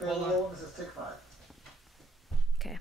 Okay, roll. This is take five. Okay.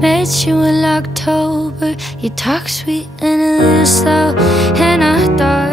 Met you in October. You talk sweet and a little slow, and I thought,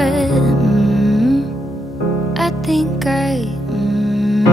mm, I think I. Mm,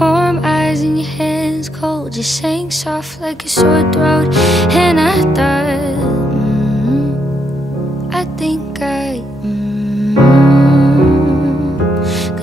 warm eyes in your hands, cold. You sang soft like a sore throat,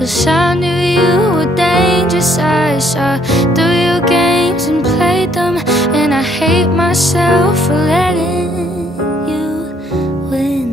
Cause I knew you were dangerous. I saw through your games and played them. And I hate myself for letting you win.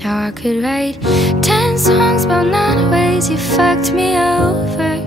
Now I could write ten songs about nine ways you fucked me over.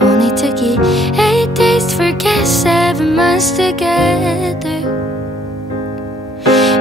Only took you eight days to forget seven months together.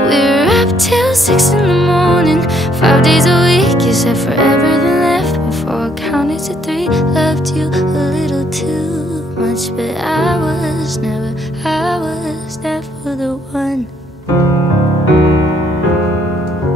We were up till six in the morning, five days a week. Said forever, then left before I counted to three. Loved you a little too much, but I was never, I was never the one.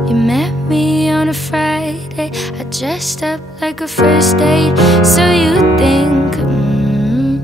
You met me on a Friday. I dressed up like a first date, so you think, mm,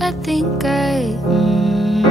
I think I. Mm,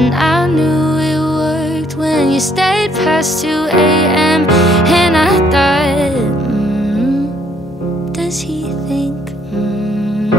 and I knew it worked when you stayed past 2 a.m. And I thought, mm, does he think? Mm,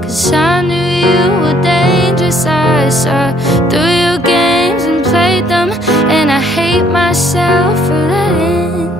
Cause I knew you were dangerous. I saw through your games and played them. And I hate myself for letting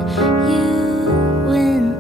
you win.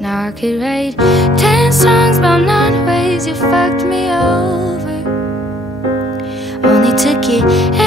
Now I could write ten songs about nine ways you fucked me over. Only took to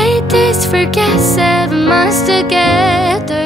forget seven months together.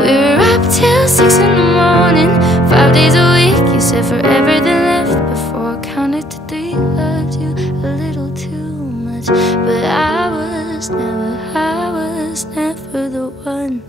We were up till six in the morning, five days a week. You said forever, then left before I counted to three. Loved you a little too much, but I was never, I was never the one.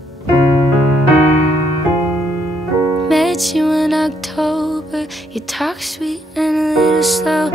Met you in October. You talk sweet and a little slow,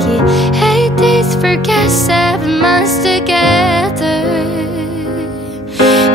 You eight days to forget seven months together.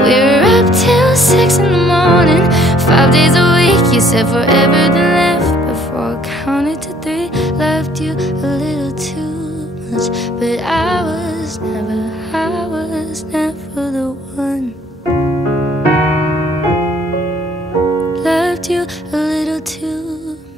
We were up till six in the morning, five days a week. You said forever, then left before I counted to three. Loved you a little too much, but I was never, I was never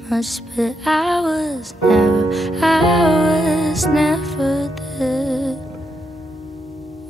much, but I was never, I was never the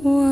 one.